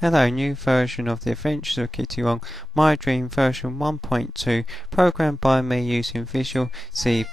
Hello, new version of the Adventures of Kitty Wong, My Dream version 1.2, programmed by me using Visual C++.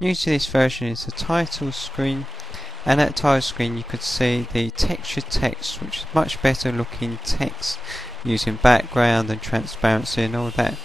New to this version is the title screen, and at title screen you could see the textured text, which is much better looking text using background and transparency and all that.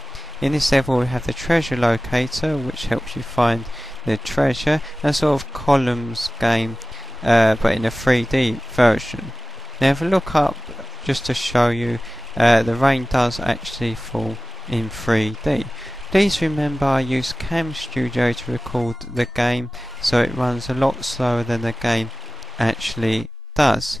In this level we have the treasure locator, which helps you find the treasure, and sort of columns game, uh, but in a 3D version. Now if I look up just to show you uh, the rain does actually fall in 3D. Please remember I use Cam Studio to record the game so it runs a lot slower than the game actually does.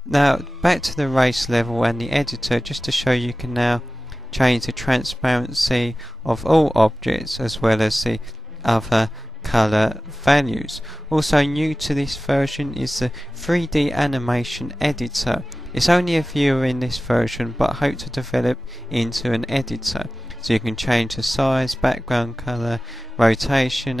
Now back to the race level and the editor just to show you can now change the transparency of all objects as well as the other color values. Also new to this version is the 3D animation editor. It's only a viewer in this version but hope to develop into an editor. So you can change the size, background color, rotation,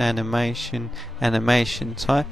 animation, animation type.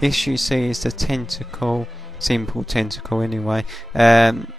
This you see is the tentacle, simple tentacle anyway. Um,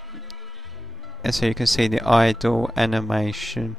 and so you can see the idle animation.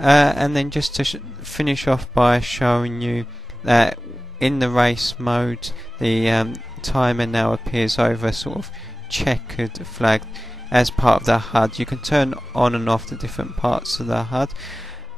Uh, and then just to finish off by showing you that in the race mode the um, timer now appears over sort of checkered flag as part of the HUD. You can turn on and off the different parts of the HUD.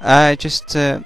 Uh, just to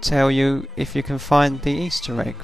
tell you if you can find the Easter egg.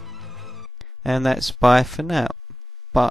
And that's bye for now. Bye.